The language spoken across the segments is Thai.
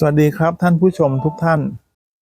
สวัสดีครับท่านผู้ชมทุกท่าน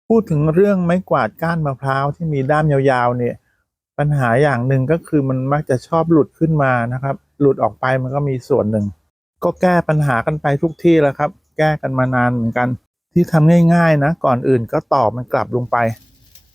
พูดถึงเรื่องไม้กวาดก้านมะพร้าวที่มีด้ามยาวๆ เนี่ย ปัญหาอย่างหนึ่งก็คือมันมักจะชอบหลุดขึ้นมานะครับ หลุดออกไปมันก็มีส่วนหนึ่ง ก็แก้ปัญหากันไปทุกที่แล้วครับ แก้กันมานานเหมือนกัน ที่ทำง่ายๆนะ ก่อนอื่นก็ตอบมันกลับลงไป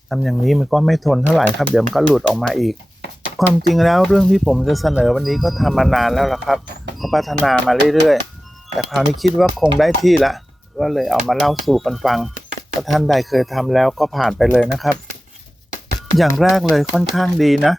ทำอย่างนี้มันก็ไม่ทนเท่าไหร่ครับ เดี๋ยวมันก็หลุดออกมาอีก ความจริงแล้วเรื่องที่ผมจะเสนอวันนี้ก็ทำมานานแล้วละครับก็พัฒนามาเรื่อยๆ แต่คราวนี้คิดว่าคงได้ที่ละ ก็เลยเอามาเล่าสู่กันฟังถ้าท่านใดเคยทำแล้วก็ผ่านไปเลยนะครับ อย่างแรกเลยค่อนข้างดีนะ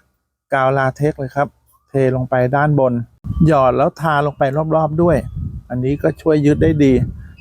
กาวลาเทคเลยครับ เทลงไปด้านบน หยอดแล้วทาลงไปรอบๆด้วย อันนี้ก็ช่วยยึดได้ดี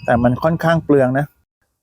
แต่มันค่อนข้างเปลืองนะ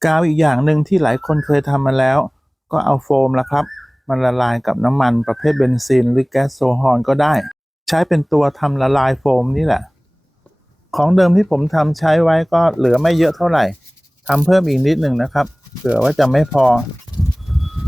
กาวอีกอย่างหนึ่งที่หลายคนเคยทำมาแล้ว ก็เอาโฟมละครับ มันละลายกับน้ำมันประเภทเบนซิน หรือแก๊สโซฮอลก็ได้ ใช้เป็นตัวทำละลายโฟมนี่แหละ ของเดิมที่ผมทำใช้ไว้ก็เหลือไม่เยอะเท่าไหร่ทำเพิ่มอีกนิดหนึ่งนะครับเผื่อว่าจะไม่พอ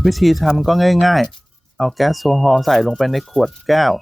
วิธีทำก็ง่าย ๆ เอาแก๊สโซฮอลใส่ลงไปในขวดแก้ว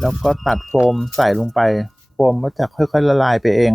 แล้วก็ตัดโฟมใส่ลงไป โฟมก็จะค่อยๆละลายไปเอง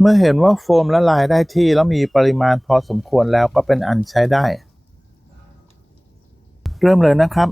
เมื่อเห็นว่าโฟมละลายได้ที่แล้วมีปริมาณพอสมควรแล้วก็เป็นอันใช้ได้ เริ่มเลยนะครับ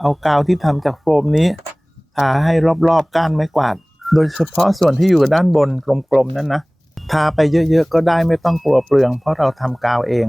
เอากาวที่ทำจากโฟมนี้ทาให้รอบๆก้านไม้กวาด โดยเฉพาะส่วนที่อยู่ด้านบนกลมๆนั่นนะ ทาไปเยอะๆก็ได้ไม่ต้องกลัวเปลือง เพราะเราทำกาวเอง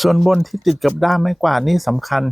ส่วนบนที่ติดกับด้ามไม้กวาดนี่สำคัญ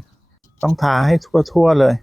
ต้องทาให้ทั่วๆเลย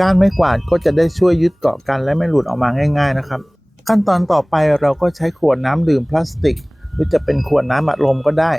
ก้านไม้กวาดก็จะได้ช่วยยึดเกาะกันและไม่หลุดออกมาง่าย ๆ นะครับ ขั้นตอนต่อไปเราก็ใช้ขวดน้ำดื่มพลาสติก หรือจะเป็นขวดน้ำอัดลมก็ได้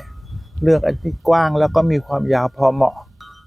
เลือกอันที่กว้างแล้วก็มีความยาวพอเหมาะ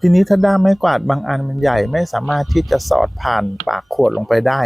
ทีนี้ถ้าด้ามไม้กวาดบางอันมันใหญ่ไม่สามารถที่จะสอดผ่านปากขวดลงไปได้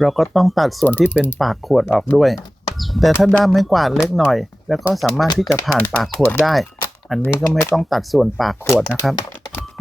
เราก็ต้องตัดส่วนที่เป็นปากขวดออกด้วย แต่ถ้าด้ามไม้กวาดเล็กหน่อย แล้วก็สามารถที่จะผ่านปากขวดได้ อันนี้ก็ไม่ต้องตัดส่วนปากขวดนะครับ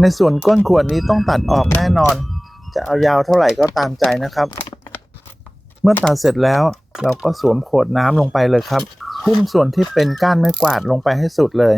ในส่วนก้นขวดนี้ต้องตัดออกแน่นอน จะเอายาวเท่าไหร่ก็ตามใจนะครับ เมื่อตัดเสร็จแล้วเราก็สวมขวดน้ำลงไปเลยครับหุ้มส่วนที่เป็นก้านไม้กวาดลงไปให้สุดเลย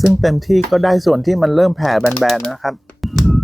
ซึ่งเต็มที่ก็ได้ส่วนที่มันเริ่มแผ่แบนๆนะครับ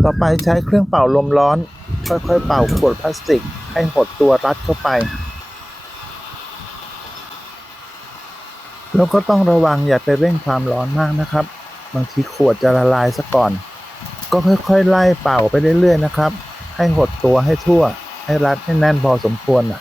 ต่อไปใช้เครื่องเป่าลมร้อน ค่อยๆ เป่าขวดพลาสติก ให้หดตัวรัดเข้าไป แล้วก็ต้องระวังอย่าไปเร่งความร้อนมากนะครับ บางทีขวดจะละลายซะก่อน ก็ค่อยๆ ไล่เป่าไปเรื่อยๆนะครับ ให้หดตัวให้ทั่ว ให้รัดให้แน่นพอสมควรอะ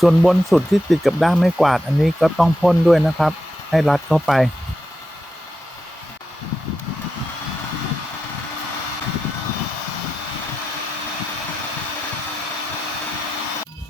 ส่วนบนสุดที่ติดกับด้ามไม้กวาดอันนี้ก็ต้องพ่นด้วยนะครับ ให้รัดเข้าไป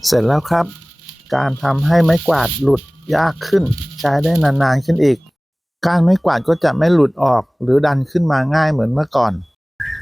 เสร็จแล้วครับ การทำให้ไม้กวาดหลุดยากขึ้น ใช้ได้นานๆขึ้นอีก การไม้กวาดก็จะไม่หลุดออกหรือดันขึ้นมาง่ายเหมือนเมื่อก่อน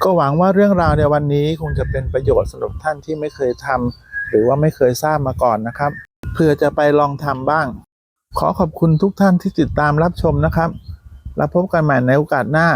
ก็หวังว่าเรื่องราวในวันนี้คงจะเป็นประโยชน์สำหรับท่านที่ไม่เคยทำหรือว่าไม่เคยทราบมาก่อนนะครับเพื่อจะไปลองทำบ้าง ขอขอบคุณทุกท่านที่ติดตามรับชมนะครับ แล้วพบกันใหม่ในโอกาสหน้า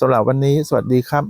สำหรับวันนี้ สวัสดีครับ